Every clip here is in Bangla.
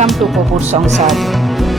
ওয়েলকাম টু কপুর সংসার।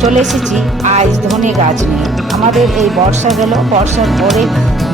চলে এসেছি আজ ধনে গাছ নিয়ে। আমাদের এই বর্ষা গেল, বর্ষার পরে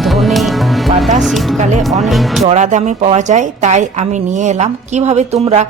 ধনে পাতা শীতকালে অনেক জড়া দামে পাওয়া যায়, তাই আমি নিয়ে এলাম। কীভাবে তোমরা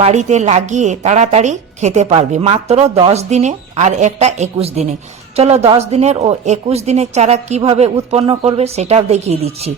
বাড়িতে লাগিয়ে তাড়াতাড়ি খেতে পারবে? মাত্র দশ দিনে আর একটা একুশ দিনে। চলো দশ দিনের ও একুশ দিনের চারা কীভাবে উৎপন্ন করবে সেটাও দেখিয়ে দিচ্ছি।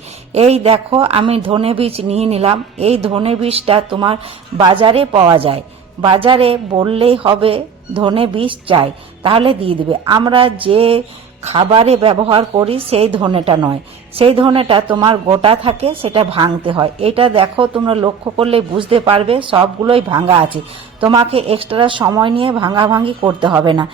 এই দেখো, আমি ধনে বীজ নিয়ে নিলাম। এই ধনে বীজটা তোমার বাজারে পাওয়া যায়। বাজারে বললেই হবে, ধনে বীজ চাই, তাহলে দিয়ে দেবে। আমরা যে খাবারে ব্যবহার করি সেই ধনেটা নয়। সেই ধনেটা তোমার গোটা থাকে, সেটা ভাঙতে হয়। এটা দেখো, তোমরা লক্ষ্য করলে বুঝতে পারবে, সবগুলোই ভাঙা আছে। তোমাকে এক্সট্রা সময় নিয়ে ভাঙাভাঙি করতে হবে না।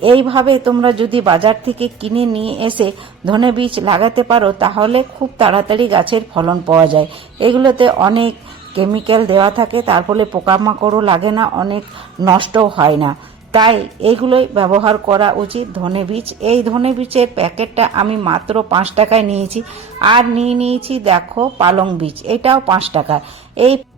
এইভাবে তোমরা যদি বাজার থেকে কিনে নিয়ে এসে ধনে বীজ লাগাতে পারো, তাহলে খুব তাড়াতাড়ি গাছের ফলন পাওয়া যায়। এগুলোতে অনেক কেমিক্যাল দেওয়া থাকে, তার ফলে পোকামাকড়ও লাগে না, অনেক নষ্টও হয় না। তাই এইগুলোই ব্যবহার করা উচিত ধনে বীজ। এই ধনে বীজের প্যাকেটটা আমি মাত্র পাঁচ টাকায় নিয়েছি। আর নিয়ে নিয়েছি, দেখো, পালং বীজ। এটাও পাঁচ টাকা। এই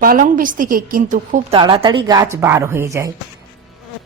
পালং বীজ থেকে কিন্তু খুব তাড়াতাড়ি গাছ বার হয়ে যায়।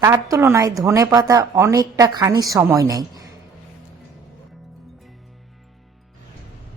তার তুলনায় ধনে পাতা অনেকটা খানি সময় নেয়।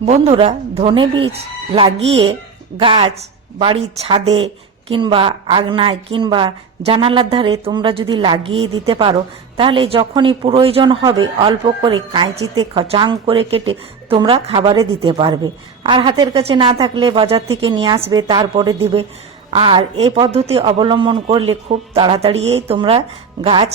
বন্ধুরা, ধনে বীজ লাগিয়ে গাছ, বাড়ির ছাদে কিংবা আগনায় কিংবা জানালার ধারে তোমরা যদি লাগিয়ে দিতে পারো, তাহলে যখনই প্রয়োজন হবে, অল্প করে কাঁচিতে খচাং করে কেটে তোমরা খাবারে দিতে পারবে। আর হাতের কাছে না থাকলে বাজার থেকে নিয়ে আসবে, তারপরে দিবে। আর এই পদ্ধতি অবলম্বন করলে খুব তাড়াতাড়িই তোমরা গাছ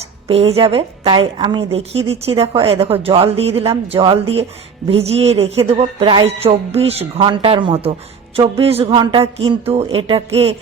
পেয়ে যাবে। তাই আমি দেখিয়ে দিচ্ছি, দেখো এ দেখো, জল দিয়ে দিলাম। জল দিয়ে ভিজিয়ে রেখে দেবো প্রায় চব্বিশ ঘণ্টার মতো। চব্বিশ ঘণ্টা কিন্তু এটাকে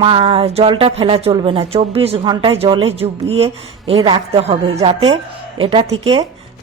মা, জলটা ফেলা চলবে না। চব্বিশ ঘন্টায় জলে জুবিয়ে এ রাখতে হবে যাতে এটা থেকে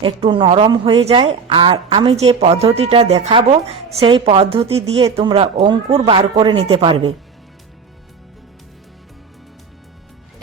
একটু নরম হয়ে যায়। আর আমি যে পদ্ধতিটা দেখাবো, সেই পদ্ধতি দিয়ে তোমরা অঙ্কুর বার করে নিতে পারবে।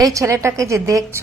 এই ছেলেটাকে যে দেখছ,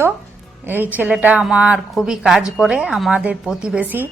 এই ছেলেটা আমার খুবই কাজ করে, আমাদের প্রতিবেশী,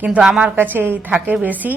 কিন্তু আমার কাছে এই থাকে বেশি।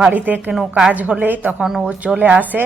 বাড়িতে কোনো কাজ হলেই তখন ও চলে আসে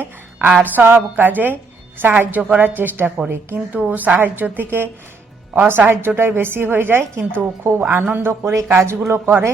আর সব কাজে সাহায্য করার চেষ্টা করে। কিন্তু সাহায্য থেকে অসাহায্যটাই বেশি হয়ে যায়, কিন্তু খুব আনন্দ করে কাজগুলো করে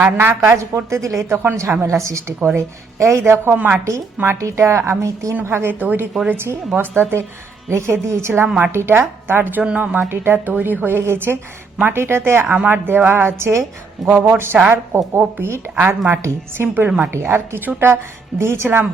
আর না কাজ করতে দিলে তখন ঝামেলা সৃষ্টি করে। এই দেখো মাটি, মাটিটা আমি তিন ভাগে তৈরি করেছি। বস্তাতে রেখে দিয়েছিলাম মাটিটা। তার জন্য মাটিটা তৈরি হয়ে গেছে। মাটিটাতে আমার দেওয়া আছে গোবর সার কোকোপিট আর মাটি, সিম্পল মাটি। আর কিছুটা দিয়েছিলাম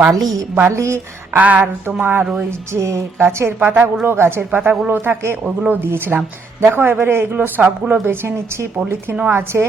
বালি বালি আর তোমার ওই যে গাছের পাতাগুলো গাছের পাতাগুলো থাকে ওইগুলোও দিয়েছিলাম। দেখো এবারে এগুলো সবগুলো বেছে নিচ্ছি, পলিথিনও আছে,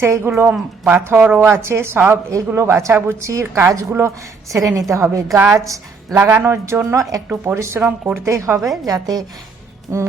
সেইগুলো পাথরও আছে, সব এগুলো বাছাবুচির কাজগুলো সেরে নিতে হবে। গাছ লাগানোর জন্য একটু পরিশ্রম করতেই হবে যাতে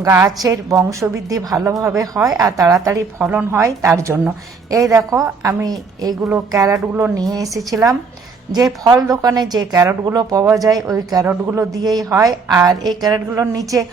গাছের বংশবৃদ্ধি ভালোভাবে হয় আর তাড়াতাড়ি ফলন হয় তার জন্য। এই দেখো, আমি এইগুলো ক্যারেটগুলো নিয়ে এসেছিলাম। যে ফল দোকানে যে ক্যারটগুলো পাওয়া যায়, ওই ক্যারটগুলো দিয়েই হয়। আর এই ক্যারটগুলোর নিচে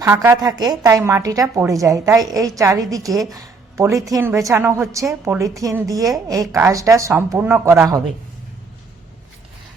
ফাঁকা থাকে, তাই মাটিটা পড়ে যায়। তাই এই চারিদিকে পলিথিন বেছানো হচ্ছে। পলিথিন দিয়ে এই কাজটা সম্পূর্ণ করা হবে।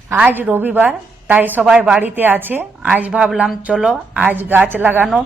আজ রবিবার তাই সবাই বাড়িতে আছে। আজ ভাবলাম, চলো আজ গাছ লাগানো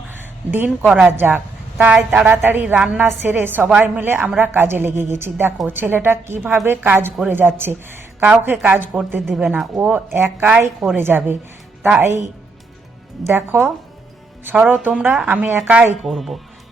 দিন করা যাক। তাই তাড়াতাড়ি রান্না সেরে সবাই মিলে আমরা কাজে লেগে গেছি। দেখো, ছেলেটা কীভাবে কাজ করে যাচ্ছে। কাউকে কাজ করতে দেবে না, ও একাই করে যাবে। তাই দেখো, সরো তোমরা, আমি একাই করব।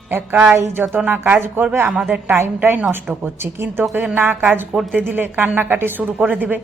একাই যত না কাজ করবে, আমাদের টাইমটাই নষ্ট করছে। কিন্তু ওকে না কাজ করতে দিলে কান্নাকাটি শুরু করে দিবে।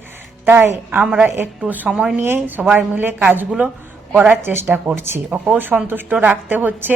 তাই আমরা একটু সময় নিয়েই সবাই মিলে কাজগুলো করার চেষ্টা করছি। ওকেও সন্তুষ্ট রাখতে হচ্ছে।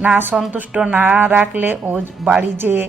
না সন্তুষ্ট না রাখলে ও বাড়ি যেয়ে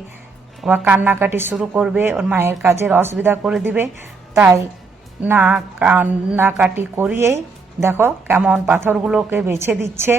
ও কান্নাকাটি শুরু করবে, ওর মায়ের কাজের অসুবিধা করে দিবে। তাই না কান্নাকাটি করিয়েই দেখো কেমন পাথরগুলোকে বেছে দিচ্ছে।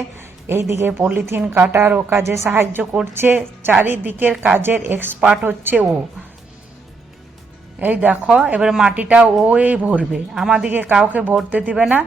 এইদিকে পলিথিন কাটার ও কাজে সাহায্য করছে। চারিদিকের কাজের এক্সপার্ট হচ্ছে ও। এই দেখো, এবার মাটিটা ওই ভরবে। আমাদিকে কাউকে ভরতে দিবে না,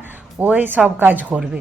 ওই সব কাজ করবে।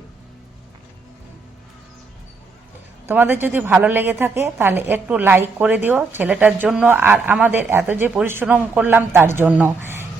তোমাদের যদি ভালো লেগে থাকে, তাহলে একটু লাইক করে দিও ছেলেটার জন্য, আর আমাদের এত যে পরিশ্রম করলাম তার জন্য।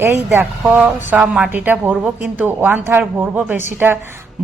এই দেখো, সব মাটিটা ভরবো, কিন্তু ওয়ান থার্ড ভরবো, বেশিটা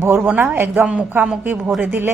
ভরবো না। একদম মুখামুখি ভরে দিলে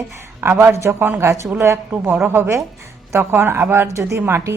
আবার যখন গাছগুলো একটু বড় হবে তখন আবার যদি মাটি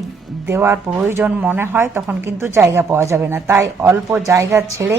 দেওয়ার প্রয়োজন মনে হয়, তখন কিন্তু জায়গা পাওয়া যাবে না। তাই অল্প জায়গা ছেড়ে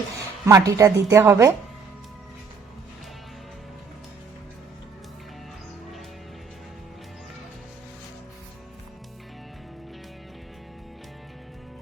মাটিটা দিতে হবে।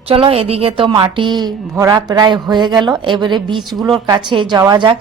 চলো এদিকে তো মাটি ভরা প্রায় হয়ে গেল। এবারে বীজগুলোর কাছে যাওয়া যাক।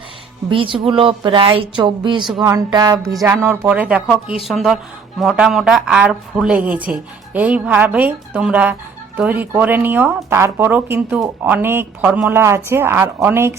বীজগুলো প্রায় চব্বিশ ঘণ্টা ভিজানোর পরে দেখো কি সুন্দর মোটা মোটা আর ফুলে গেছে। এইভাবে তোমরা তৈরি করে নিও। তারপরও কিন্তু অনেক ফর্মুলা আছে আর অনেক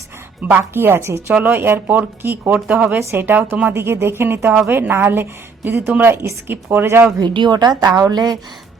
বাকি আছে। চলো এরপর কি করতে হবে সেটাও তোমাদিকে দেখে নিতে হবে। নাহলে যদি তোমরা স্কিপ করে যাও ভিডিওটা, তাহলে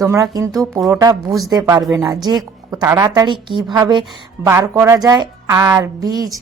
তোমরা কিন্তু পুরোটা বুঝতে পারবে না যে তাড়াতাড়ি কীভাবে বার করা যায় আর বীজ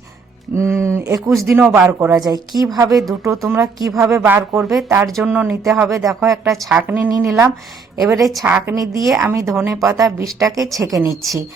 একুশ দিনও বার করা যায়। কীভাবে দুটো, তোমরা কীভাবে বার করবে, তার জন্য নিতে হবে। দেখো, একটা ছাকনি নিয়ে নিলাম। এবারে ছাকনি দিয়ে আমি ধনে পাতা বীজটাকে ছেঁকে নিচ্ছি।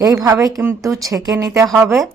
এইভাবে কিন্তু ছেঁকে নিতে হবে।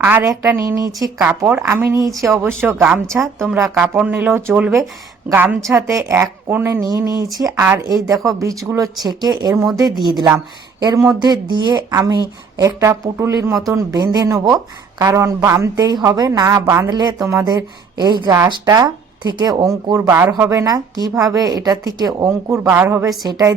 আর একটা নিয়ে নিয়েছি কাপড়। আমি নিয়েছি অবশ্য গামছা। তোমরা কাপড় নিলেও চলবে। গামছাতে এক কোণে নিয়ে নিয়েছি। আর এই দেখো, বীজগুলো ছেঁকে এর মধ্যে দিয়ে দিলাম। এর মধ্যে দিয়ে আমি একটা পুটুলির মতন বেঁধে নেব। কারণ বাঁধতেই হবে, না বাঁধলে তোমাদের এই গাছটা থেকে অঙ্কুর বার হবে না। কীভাবে এটা থেকে অঙ্কুর বার হবে সেটাই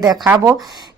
দেখাবো,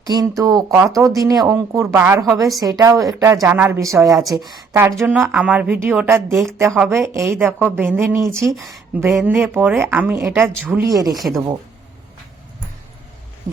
কিন্তু কত দিনে অঙ্কুর বার হবে সেটাও একটা জানার বিষয় আছে। তার জন্য আমার ভিডিওটা দেখতে হবে। এই দেখো, বেঁধে নিয়েছি। বেঁধে পরে আমি এটা ঝুলিয়ে রেখে দেবো।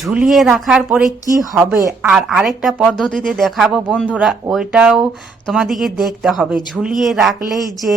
ঝুলিয়ে রাখার পরে কি হবে? আর আরেকটা পদ্ধতিতে দেখাবো বন্ধুরা, ওইটাও তোমাদিকে দেখতে হবে। ঝুলিয়ে রাখলেই যে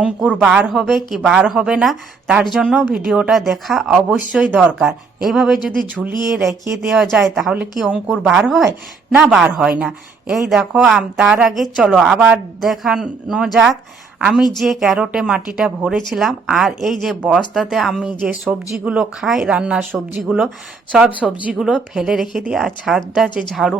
অঙ্কুর বার হবে কি বার হবে না, তার জন্য ভিডিওটা দেখা অবশ্যই দরকার। এইভাবে যদি ঝুলিয়ে রেখে দেওয়া যায়, তাহলে কি অঙ্কুর বার হয়? না, বার হয় না। এই দেখো তার আগে চলো, আবার দেখানো যাক। আমি যে ক্যারোটে মাটিটা ভরেছিলাম আর এই যে বস্তাতে আমি যে সবজিগুলো খাই, রান্নার সবজিগুলো, সব সবজিগুলো ফেলে রেখে দিই আর ছাদটা যে ঝাড়ু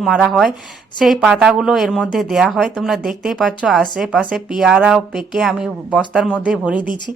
মারা হয়, সেই পাতাগুলো এর মধ্যে দেয়া হয়। তোমরা দেখতেই পাচ্ছ আশেপাশে পেয়ারাও পেকে আমি বস্তার মধ্যে ভরে দিয়েছি।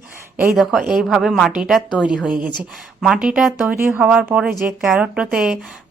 এই দেখো, এইভাবে মাটিটা তৈরি হয়ে গেছে। মাটিটা তৈরি হওয়ার পরে যে ক্যারোটটাতে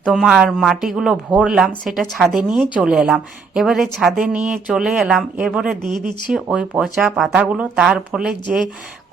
তোমার মাটিগুলো ভরলাম, সেটা ছাদে নিয়ে চলে এলাম। এবারে ছাদে নিয়ে চলে এলাম, এবারে দিয়ে দিচ্ছি ওই পচা পাতাগুলো। তার ফলে যে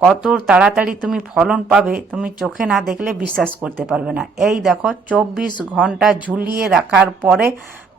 কত তাড়াতাড়ি তুমি ফলন পাবে, তুমি চোখে না দেখলে বিশ্বাস করতে পারবে না। এই দেখো, চব্বিশ ঘণ্টা ঝুলিয়ে রাখার পরে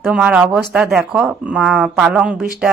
তোমার অবস্থা দেখো পালং বীজটা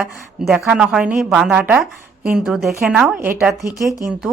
দেখানো হয়নি, বাঁধাটা কিন্তু দেখে নাও, এটা থেকে কিন্তু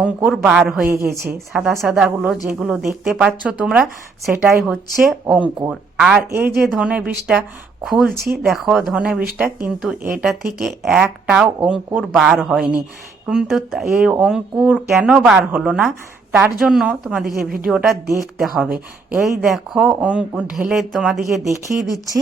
অঙ্কুর বার হয়ে গেছে। সাদা সাদাগুলো যেগুলো দেখতে পাচ্ছ তোমরা, সেটাই হচ্ছে অঙ্কুর। আর এই যে ধনে বীজটা খুলছি, দেখো ধনে বীজটা কিন্তু এটা থেকে একটাও অঙ্কুর বার হয়নি। কিন্তু এই অঙ্কুর কেন বার হলো না? তার জন্য তোমাদেরকে ভিডিওটা দেখতে হবে। এই দেখো অঙ্কুর ঢেলে তোমাদেরকে দেখিয়ে দিচ্ছি।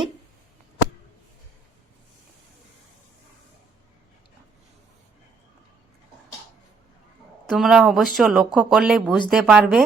তোমরা অবশ্য লক্ষ্য করলে বুঝতে পারবে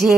যে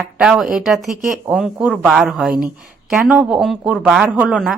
একটাও এটা থেকে অঙ্কুর বার হয়নি। কেন অঙ্কুর বার হলো না?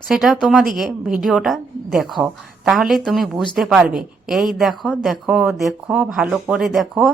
সেটা তোমাদিকে ভিডিওটা দেখো। তাহলে তুমি বুঝতে পারবে। এই দেখো দেখো দেখো, ভালো করে দেখো।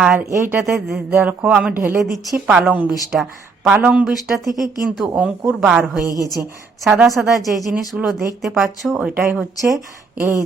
আর এইটাতে দেখো, আমি ঢেলে দিচ্ছি পালং বীজটা। পালং বীজটা থেকে কিন্তু অঙ্কুর বার হয়ে গেছে। সাদা সাদা যে জিনিসগুলো দেখতে পাচ্ছ, ওইটাই হচ্ছে এই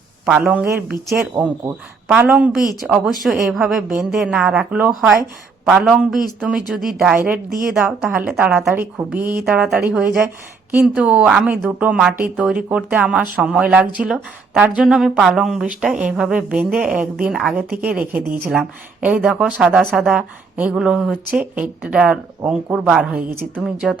পালংয়ের বীজের অঙ্কুর। পালং বীজ অবশ্য এভাবে বেঁধে না রাখলেও হয়। পালং বীজ তুমি যদি ডাইরেক্ট দিয়ে দাও, তাহলে তাড়াতাড়ি খুবই তাড়াতাড়ি হয়ে যায়। কিন্তু আমি দুটো মাটি তৈরি করতে আমার সময় লাগছিল। তার জন্য আমি পালং বীজটা এইভাবে বেঁধে একদিন আগে থেকে রেখে দিয়েছিলাম। এই দেখো সাদা সাদা এগুলো হচ্ছে, এটার অঙ্কুর বার হয়ে গেছে। তুমি যত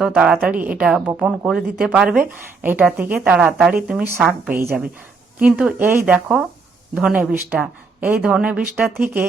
তাড়াতাড়ি এটা বপন করে দিতে পারবে, এটা থেকে তাড়াতাড়ি তুমি শাক পেয়ে যাবে। কিন্তু এই দেখো ধনে বীজটা এই ধনে বীজটা থেকে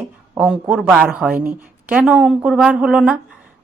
অঙ্কুর বার হয়নি। কেন অঙ্কুর বার হলো না?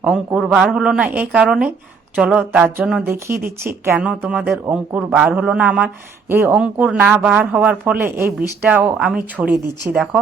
অঙ্কুর বার হলো না এই কারণে? চলো তার জন্য দেখিয়ে দিচ্ছি কেন তোমাদের অঙ্কুর বার হলো না আমার। এই অঙ্কুর না বার হওয়ার ফলে এই বীজটাও আমি ছড়িয়ে দিচ্ছি, দেখো।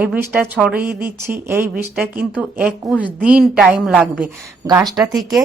এই বীজটা ছড়িয়ে দিচ্ছি, এই বীজটা কিন্তু একুশ দিন টাইম লাগবে গাছটা থেকে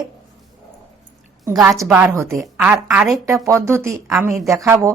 গাছ বার হতে। আর আরেকটা পদ্ধতি আমি দেখাবো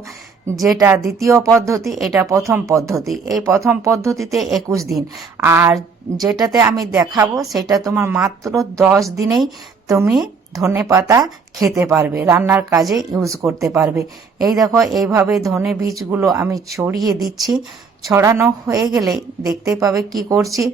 যেটা দ্বিতীয় পদ্ধতি, এটা প্রথম পদ্ধতি। এই প্রথম পদ্ধতিতে একুশ দিন। আর যেটাতে আমি দেখাবো, সেটা তোমার মাত্র দশ দিনেই তুমি ধনে পাতা খেতে পারবে, রান্নার কাজে ইউজ করতে পারবে। এই দেখো, এইভাবে ধনে বীজগুলো আমি ছড়িয়ে দিচ্ছি। ছড়ানো হয়ে গেলে দেখতেই পাবে কি করছি।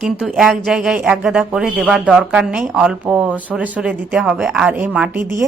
কিন্তু এক জায়গায় এক গাদা করে দেবার দরকার নেই, অল্প সরে সরে দিতে হবে আর এই মাটি দিয়ে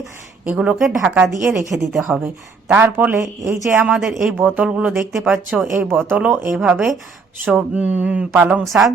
এগুলোকে ঢাকা দিয়ে রেখে দিতে হবে। তার ফলে এই যে আমাদের এই বোতলগুলো দেখতে পাচ্ছ, এই বোতলও এইভাবে পালং শাক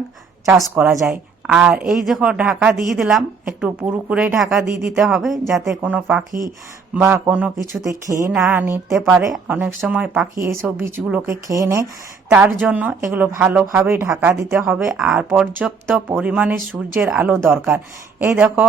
চাষ করা যায়। আর এই দেখো ঢাকা দিয়ে দিলাম, একটু পুরু ঢাকা দিয়ে দিতে হবে, যাতে কোনো পাখি বা কোনো কিছুতে খেয়ে না নিতে পারে। অনেক সময় পাখি এসব বীজগুলোকে খেয়ে নেয়, তার জন্য এগুলো ভালোভাবে ঢাকা দিতে হবে। আর পর্যাপ্ত পরিমাণে সূর্যের আলো দরকার। এই দেখো,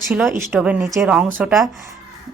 ছিল স্টোভের নিচের অংশটা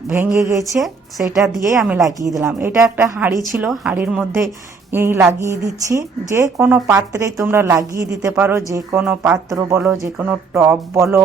ভেঙে গেছে, সেটা দিয়ে আমি লাগিয়ে দিলাম। এটা একটা হাঁড়ি ছিল, হাঁড়ির মধ্যে এই লাগিয়ে দিচ্ছি। যে কোনো পাত্রে তোমরা লাগিয়ে দিতে পারো, যে কোনো পাত্র বলো, যে কোনো টব বলো,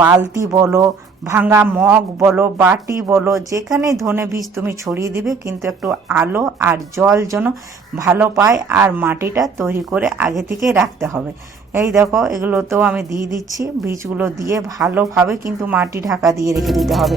বালতি বলো, ভাঙা মগ বলো, বাটি বলো যেখানে ধনে বীজ তুমি ছড়িয়ে দিবে, কিন্তু একটু আলো আর জল যেন ভালো পায় আর মাটিটা তৈরি করে আগে থেকেই রাখতে হবে। এই দেখো এগুলো তো আমি দিয়ে দিচ্ছি। বীজগুলো দিয়ে ভালোভাবে কিন্তু মাটি ঢাকা দিয়ে রেখে দিতে হবে।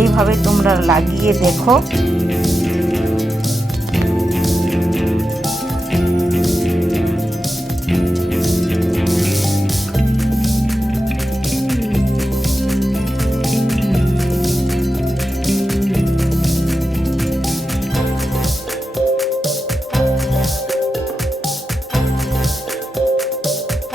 এইভাবে তোমরা লাগিয়ে দেখো।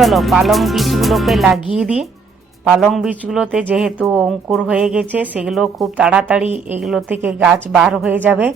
চলো, পালং বীজগুলোকে লাগিয়ে দিই। পালং বীজগুলোতে যেহেতু অঙ্কুর হয়ে গেছে, সেগুলো খুব তাড়াতাড়ি এগুলো থেকে গাছ বার হয়ে যাবে।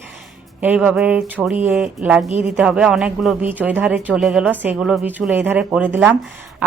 এইভাবে ছড়িয়ে লাগিয়ে দিতে হবে। অনেকগুলো বীজ ওই ধারে চলে গেল, সেগুলো বীজগুলো এই ধারে করে দিলাম।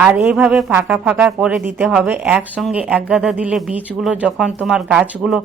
আর এইভাবে ফাঁকা ফাঁকা করে দিতে হবে। একসঙ্গে এক গাদা দিলে বীজগুলো যখন তোমার গাছগুলো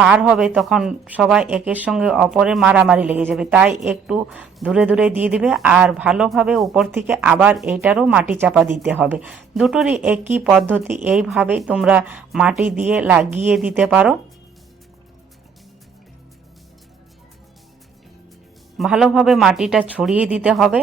বার হবে, তখন সবাই একের সঙ্গে অপরের মারামারি লেগে যাবে। তাই একটু দূরে দূরে দিয়ে দিবে আর ভালোভাবে উপর থেকে আবার এটারও মাটি চাপা দিতে হবে। দুটোরই একই পদ্ধতি। এইভাবেই তোমরা মাটি দিয়ে লাগিয়ে দিতে পারো। ভালোভাবে মাটিটা ছড়িয়ে দিতে হবে।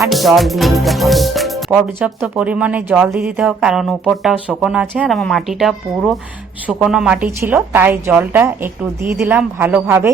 আর জল দিয়ে দিতে হবে। পর্যাপ্ত পরিমাণে জল দিয়ে দিতে হবে, কারণ উপরটাও শুকনো আছে আর আমার মাটিটা পুরো শুকনো মাটি ছিল, তাই জলটা একটু দিয়ে দিলাম ভালোভাবে।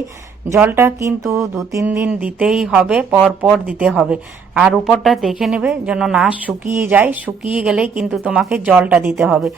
জলটা কিন্তু দু তিন দিন দিতেই হবে, পর পর দিতে হবে। আর উপরটা দেখে নেবে যেন না শুকিয়ে যায়। শুকিয়ে গেলেই কিন্তু তোমাকে জলটা দিতে হবে।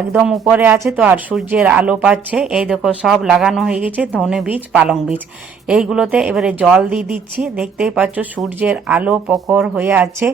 একদম উপরে আছে তো, আর সূর্যের আলো পাচ্ছে। এই দেখো, সব লাগানো হয়ে গেছে, ধনে বীজ, পালং বীজ। এইগুলোতে এবারে জল দিয়ে দিচ্ছি। দেখতেই পাচ্ছ, সূর্যের আলো প্রখর হয়ে আছে।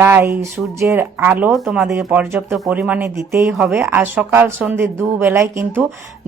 তাই সূর্যের আলো তোমাদেরকে পর্যাপ্ত পরিমাণে দিতেই হবে। আর সকাল সন্ধে দুবেলায় কিন্তু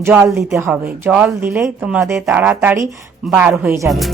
জল দিতে হবে। জল দিলেই তোমাদের তাড়াতাড়ি বার হয়ে যাবে।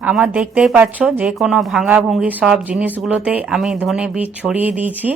আমার দেখতেই পাচ্ছ, যে কোনো ভাঙা ভুঙ্গি সব জিনিসগুলোতে আমি ধনে বীজ ছড়িয়ে দিয়েছি।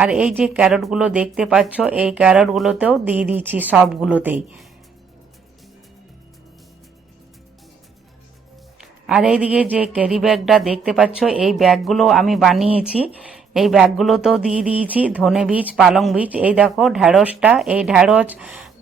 আর এই যে ক্যারটগুলো দেখতে পাচ্ছ, এই ক্যারটগুলোতেও দিয়ে দিয়েছি সবগুলোতেই। আর এইদিকে যে ক্যারি ব্যাগটা দেখতে পাচ্ছ, এই ব্যাগগুলো আমি বানিয়েছি। এই ব্যাগগুলোতেও দিয়ে দিয়েছি ধনে বীজ, পালং বীজ। এই দেখো, ঢ্যাঁড়সটা, এই ঢ্যাঁড়স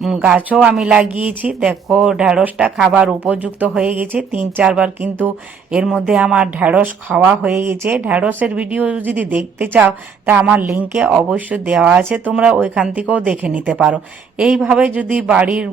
গাছও আমি লাগিয়েছি। দেখো, ঢ্যাঁড়সটা খাবার উপযুক্ত হয়ে গেছে। তিন, চারবার কিন্তু এর মধ্যে আমার ঢ্যাঁড়স খাওয়া হয়ে গেছে। ঢ্যাঁড়সের ভিডিও যদি দেখতে চাও, তা আমার লিঙ্কে অবশ্যই দেওয়া আছে। তোমরা ওইখান থেকেও দেখে নিতে পারো। এইভাবে যদি বাড়ির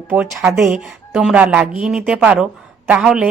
উপর ছাদে তোমরা লাগিয়ে নিতে পারো, তাহলে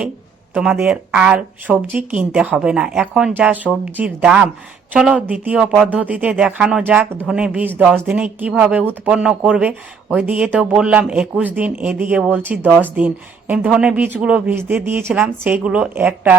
তোমাদের আর সবজি কিনতে হবে না। এখন যা সবজির দাম, চলো দ্বিতীয় পদ্ধতিতে দেখানো যাক ধনে বীজ দশ দিনে কীভাবে উৎপন্ন করবে। ওইদিকে তো বললাম একুশ দিন, এদিকে বলছি দশ দিন। এই ধনে বীজগুলো ভিজতে দিয়েছিলাম সেইগুলো একটা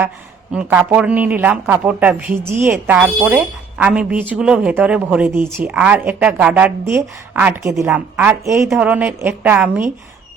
কাপড় নিয়ে নিলাম, কাপড়টা ভিজিয়ে তারপরে আমি বীজগুলো ভেতরে ভরে দিয়েছি। আর একটা গাডার দিয়ে আটকে দিলাম। আর এই ধরনের একটা আমি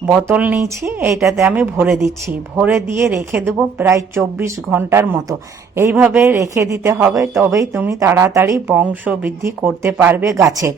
বোতল নিয়েছি, এইটাতে আমি ভরে দিচ্ছি। ভরে দিয়ে রেখে দেবো প্রায় চব্বিশ ঘণ্টার মতো। এইভাবে রেখে দিতে হবে, তবেই তুমি তাড়াতাড়ি বংশ বৃদ্ধি করতে পারবে গাছের।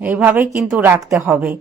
এইভাবেই কিন্তু রাখতে হবে।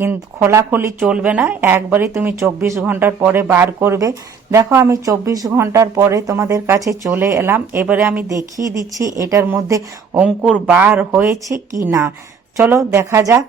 কিন্তু খোলাখুলি চলবে না। একবারে তুমি চব্বিশ ঘণ্টার পরে বার করবে। দেখো, আমি চব্বিশ ঘণ্টার পরে তোমাদের কাছে চলে এলাম। এবারে আমি দেখিয়ে দিচ্ছি এটার মধ্যে অঙ্কুর বার হয়েছে কি না চলো, দেখা যাক।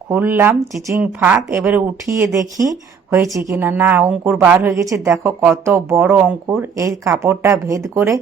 খুললাম, চিচিং ফাঁক, এবারে উঠিয়ে দেখি হয়েছে কি না না, অঙ্কুর বার হয়ে গেছে। দেখো, কত বড় অঙ্কুর। এই কাপড়টা ভেদ করে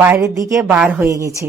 বাইরের দিকে বার হয়ে গেছে।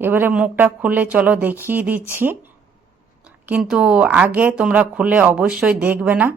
এবারে মুখটা খুলে চলো দেখিয়ে দিচ্ছি। কিন্তু আগে তোমরা খুলে অবশ্যই দেখবে না।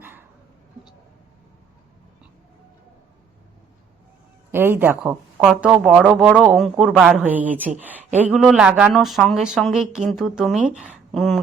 এই দেখো, কত বড় বড় অঙ্কুর বার হয়ে গেছে। এইগুলো লাগানোর সঙ্গে সঙ্গে কিন্তু তুমি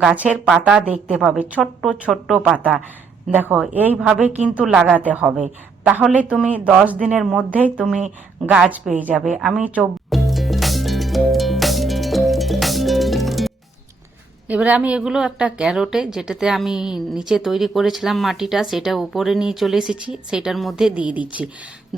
গাছের পাতা দেখতে পাবে, ছোট্ট ছোট্ট পাতা। দেখো, এইভাবে কিন্তু লাগাতে হবে। তাহলে তুমি দশ দিনের মধ্যেই তুমি গাছ পেয়ে যাবে। আমি চব এবারে আমি এগুলো একটা ক্যারোটে, যেটাতে আমি নিচে তৈরি করেছিলাম মাটিটা, সেটা উপরে নিয়ে চলে এসেছি, সেটার মধ্যে দিয়ে দিচ্ছি।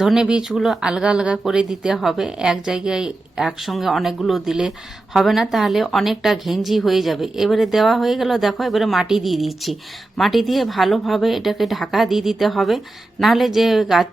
ধনে বীজগুলো আলগা আলগা করে দিতে হবে, এক জায়গায় একসঙ্গে অনেকগুলো দিলে হবে না, তাহলে অনেকটা ঘেঞ্জি হয়ে যাবে। এবারে দেওয়া হয়ে গেল, দেখো, এবারে মাটি দিয়ে দিচ্ছি। মাটি দিয়ে ভালোভাবে এটাকে ঢাকা দিয়ে দিতে হবে, নাহলে যে গাছ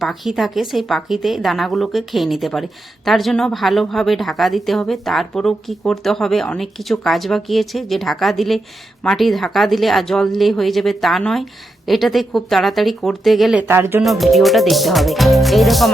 পাখি থাকে, সেই পাখিতে দানাগুলোকে খেয়ে নিতে পারে। তার জন্য ভালোভাবে ঢাকা দিতে হবে। তারপরেও কি করতে হবে? অনেক কিছু কাজ বাকি আছে। যে ঢাকা দিলে, মাটি ঢাকা দিলে আর জল দিলে হয়ে যাবে তা নয়। এটাতে খুব তাড়াতাড়ি করতে গেলে তার জন্য ভিডিওটা দেখতে হবে। এই রকম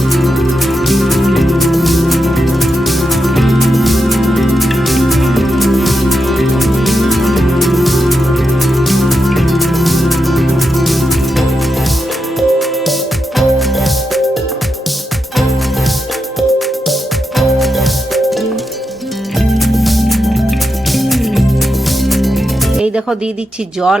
দেখো দিয়ে দিচ্ছি, জল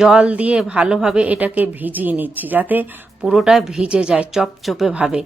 জল দিয়ে ভালোভাবে এটাকে ভিজিয়ে নিচ্ছি যাতে পুরোটা ভিজে যায় চপচপে ভাবে।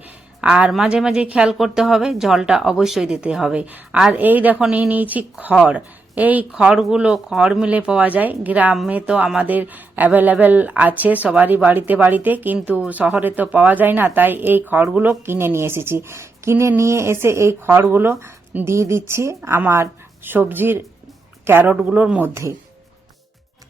আর মাঝে মাঝে খেয়াল করতে হবে, জলটা অবশ্যই দিতে হবে। আর এই দেখো, নিয়ে নিয়েছি খড়। এই খড়গুলো, খড় মিলে পাওয়া যায়। গ্রামে তো আমাদের অ্যাভেলেবেল আছে, সবারই বাড়িতে বাড়িতে, কিন্তু শহরে তো পাওয়া যায় না, তাই এই খড়গুলো কিনে নিয়ে এসেছি। কিনে নিয়ে এসে এই খড়গুলো দিয়ে দিচ্ছি আমার সবজির ক্যারটগুলোর মধ্যে।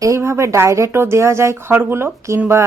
এইভাবে ডাইরেক্টও দেওয়া যায় খড়গুলো, কিংবা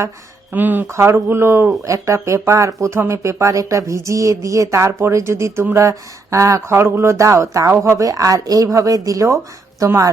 খড়গুলো একটা পেপার প্রথমে পেপার একটা ভিজিয়ে দিয়ে তারপরে যদি তোমরা খড়গুলো দাও, তাও হবে। আর এইভাবে দিলেও তোমার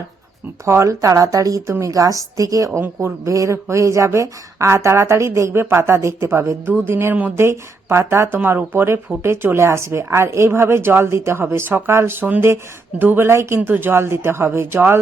ফল তাড়াতাড়ি তুমি গাছ থেকে অঙ্কুর বের হয়ে যাবে, আর তাড়াতাড়ি দেখবে, পাতা দেখতে পাবে। দুদিনের মধ্যেই পাতা তোমার উপরে ফুটে চলে আসবে। আর এইভাবে জল দিতে হবে। সকাল, সন্ধে দুবেলায় কিন্তু জল দিতে হবে। জল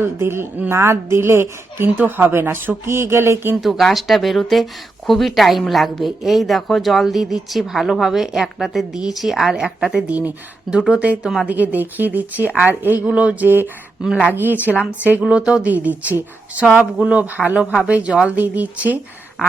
না দিলে কিন্তু হবে না। শুকিয়ে গেলে কিন্তু গাছটা বেরোতে খুবই টাইম লাগবে। এই দেখো, জল দিয়ে দিচ্ছি ভালোভাবে। একটাতে দিয়েছি আর একটাতে দিইনি। দুটোতেই তোমাদেরকে দেখিয়ে দিচ্ছি। আর এইগুলো যে লাগিয়েছিলাম, সেগুলোতেও দিয়ে দিচ্ছি। সবগুলো ভালোভাবে জল দিয়ে দিচ্ছি।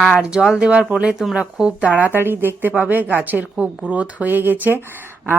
আর জল দেওয়ার ফলে তোমরা খুব তাড়াতাড়ি দেখতে পাবে গাছের খুব গ্রোথ হয়ে গেছে।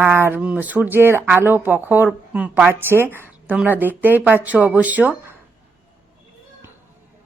আর সূর্যের আলো প্রখর পাচ্ছে। তোমরা দেখতেই পাচ্ছ অবশ্য।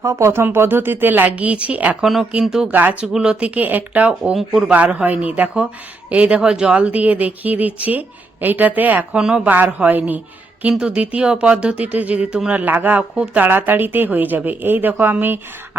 প্রথম পদ্ধতিতে লাগিয়েছি। এখনও কিন্তু গাছগুলো থেকে একটা অঙ্কুর বার হয়নি। দেখো, এই দেখো, জল দিয়ে দেখিয়ে দিচ্ছি। এইটাতে এখনও বার হয়নি। কিন্তু দ্বিতীয় পদ্ধতিতে যদি তোমরা লাগাও, খুব তাড়াতাড়িতে হয়ে যাবে। এই দেখো, আমি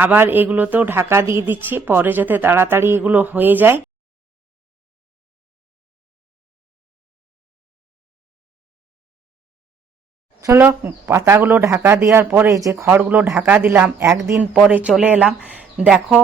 আবার এগুলোতেও ঢাকা দিয়ে দিচ্ছি। পরে যাতে তাড়াতাড়ি এগুলো হয়ে যায়। চলো, পাতাগুলো ঢাকা দেওয়ার পরে যে খড়গুলো ঢাকা দিলাম, একদিন পরে চলে এলাম। দেখো,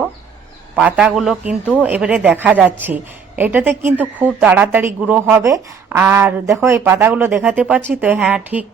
পাতাগুলো কিন্তু এবারে দেখা যাচ্ছে। এটাতে কিন্তু খুব তাড়াতাড়ি গুঁড়ো হবে। আর দেখো, এই পাতাগুলো দেখাতে পাচ্ছি তো হ্যাঁ ঠিক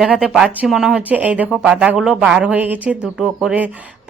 দেখাতে পাচ্ছি মনে হচ্ছে। এই দেখো, পাতাগুলো বার হয়ে গেছে, দুটো করে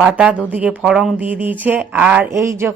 পাতা দুদিকে ফড়ং দিয়ে দিয়েছে। আর এই যে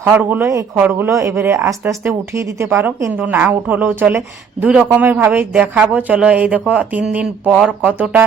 খড়গুলো, এই খড়গুলো এবারে আস্তে আস্তে উঠিয়ে দিতে পারো, কিন্তু না উঠলেও চলে। দুই রকমের ভাবেই দেখাবো। চলো, এই দেখো, তিন দিন পর কতটা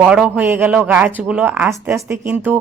বড় হয়ে গেল গাছগুলো, আস্তে আস্তে কিন্তু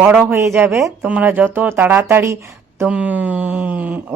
বড় হয়ে যাবে। তোমরা যত তাড়াতাড়ি তুম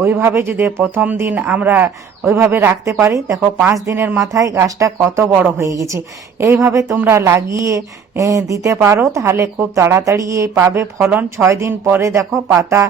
ওইভাবে যদি প্রথম দিন আমরা ওইভাবে রাখতে পারি, দেখো পাঁচ দিনের মাথায় গাছটা কত বড় হয়ে গেছে। এইভাবে তোমরা লাগিয়ে দিতে পারো, তাহলে খুব তাড়াতাড়ি পাবে ফলন। ছয় দিন পরে দেখো পাতা,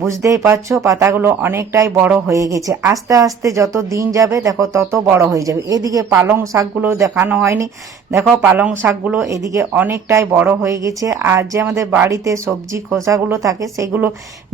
বুঝতেই পারছ, পাতাগুলো অনেকটাই বড় হয়ে গেছে। আস্তে আস্তে যত দিন যাবে, দেখো তত বড় হয়ে যাবে। এদিকে পালং শাকগুলো দেখানো হয়নি। দেখো পালং শাকগুলো এদিকে অনেকটাই বড় হয়ে গেছে। আর যে আমাদের বাড়িতে সবজি খোসাগুলো থাকে, সেগুলো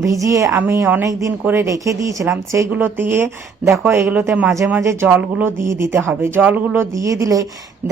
ভিজিয়ে আমি অনেক দিন করে রেখে দিয়েছিলাম সেইগুলো দিয়ে দেখো এগুলোতে মাঝে মাঝে জলগুলো দিয়ে দিতে হবে। জলগুলো দিয়ে দিলে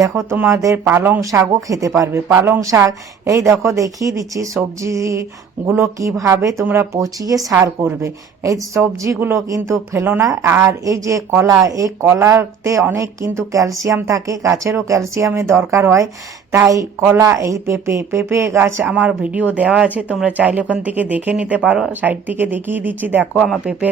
দেখো তোমাদের পালং শাকও খেতে পারবে। পালং শাক, এই দেখো দেখিয়ে দিচ্ছি সবজিগুলো কীভাবে তোমরা পচিয়ে সার করবে। এই সবজিগুলো কিন্তু ফেলো না। আর এই যে কলা, এই কলাতে অনেক কিন্তু ক্যালসিয়াম থাকে, গাছেরও ক্যালসিয়ামের দরকার হয়। তাই কলা, এই পেঁপে পেঁপে গাছ আমার ভিডিও দেওয়া আছে, তোমরা চাইলে ওখান থেকে দেখে নিতে পারো, সাইড থেকে দেখিয়ে দিচ্ছি, দেখো আমার পেঁপে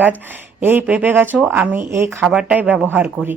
গাছ। এই পেঁপে গাছও আমি এই খাবারটাই ব্যবহার করি।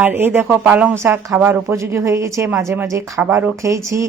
আর এই দেখো পালং শাক খাবার উপযোগী হয়ে গেছে। মাঝে মাঝে খাবারও খেয়েছি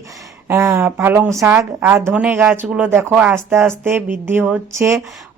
পালং শাক। আর ধনে গাছগুলো দেখো আস্তে আস্তে বৃদ্ধি হচ্ছে,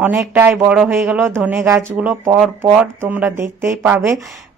অনেকটাই বড় হয়ে গেল। ধনে গাছগুলো পর পর তোমরা দেখতেই পাবে,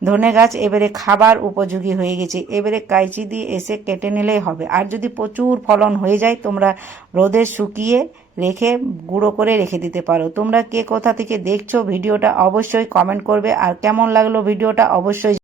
ধনে গাছ এবারে খাবার উপযোগী হয়ে গেছে। এবারে কাইচি দিয়ে এসে কেটে নিলেই হবে। আর যদি প্রচুর ফলন হয়ে যায়, তোমরা রোদে শুকিয়ে রেখে গুঁড়ো করে রেখে দিতে পারো। তোমরা কে কোথা থেকে দেখছ ভিডিওটা অবশ্যই কমেন্ট করবে। আর কেমন লাগল ভিডিওটা অবশ্যই